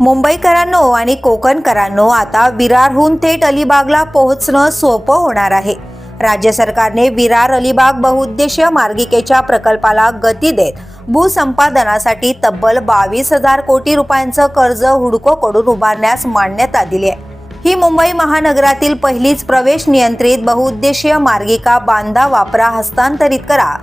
मुंबईकरांनो आणि कोकणकरांनो आता विरारहून थेट अलिबागला पोहोचणं सोपं होणार आहे. राज्य सरकारने विरार अलिबाग बहुउद्देशीय मार्गिकेच्या प्रकल्पाला गती देत भूसंपादनासाठी तब्बल बावीस हजार कोटी रुपयांचं कर्ज हुडकोकडून उभारण्यास मान्यता दिली आहे. ही मुंबई महानगरातील पहिलीच प्रवेश नियंत्रित बहुउद्देशीय मार्गिका बांधा वापरा हस्तांतरित करा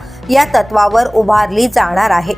या तत्वावर उभारली जाणार आहे.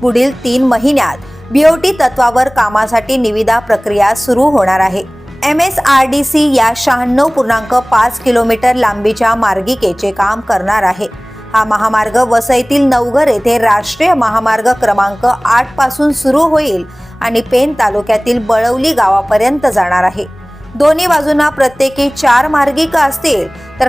पुढील तीन महिन्यात बीओटी तत्वावर कामासाठी निविदा प्रक्रिया सुरू होणार आहे. M S R D C या शहाण्णव पूर्णांक पाच किलोमीटर लांबीच्या मार्गिकेचे काम करणार आहे. हा महामार्ग वसईतील नवघर येथे राष्ट्रीय महामार्ग क्रमांक आठपासून सुरू होईल आणि पेन तालुक्यातील बळवली गावापर्यंत जाणार आहे. दोन्ही बाजूंना प्रत्येकी चार मार्गिका असतील तर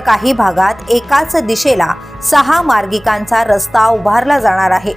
काही भागात एकाच दिशेला सहा मार्गिकांचा रस्ता उभारला जाणार आहे.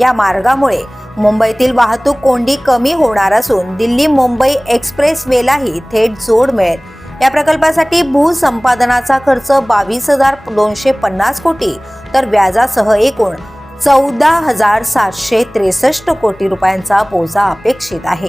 या मार्गामुळे मुंबईतील वाहतूक कोंडी कमी होणार असून दिल्ली मुंबई एक्सप्रेस वेलाही थेट जोड मिळेल. या प्रकल्पासाठी भूसंपादनाचा खर्च बावीस हजार दोनशे पन्नास कोटी तर व्याजासह एकूण चौदा हजार सातशे त्रेसष्ट कोटी रुपयांचा बोजा अपेक्षित आहे.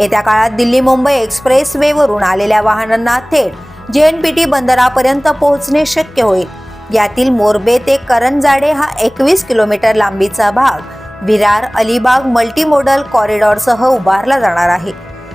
येत्या काळात दिल्ली मुंबई एक्सप्रेस वेवरून आलेल्या वाहनांना थेट जे एन पी टी बंदरापर्यंत पोहोचणे शक्य होईल. यातील मोरबे ते करंजाडे हा एकवीस किलोमीटर लांबीचा भाग विरार अलिबाग मल्टीमोडल कॉरिडॉरसह उभारला जाणार आहे.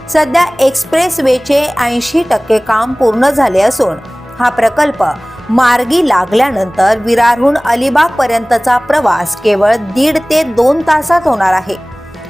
सध्या एक्सप्रेस वेचे ऐंशी टक्के काम पूर्ण झाले असून हा प्रकल्प मार्गी लागल्यानंतर विरारहून अलिबाग पर्यंतचा प्रवास केवळ दीड ते दोन तासात होणार आहे.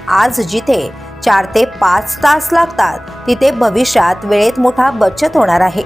आज जिथे चार ते पाच तास लागतात तिथे भविष्यात वेळेत मोठा बचत होणार आहे.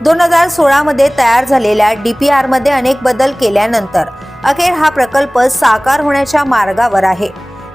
दोन हजार सोळामध्ये तयार झालेल्या डी पी आरमध्ये अनेक बदल केल्यानंतर अखेर हा प्रकल्प साकार होण्याच्या मार्गावर आहे.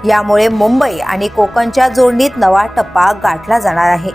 यामुळे मुंबई आणि कोकणच्या जोडणीत नवा टप्पा गाठला जाणार आहे.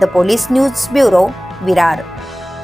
The police news bureau Virar.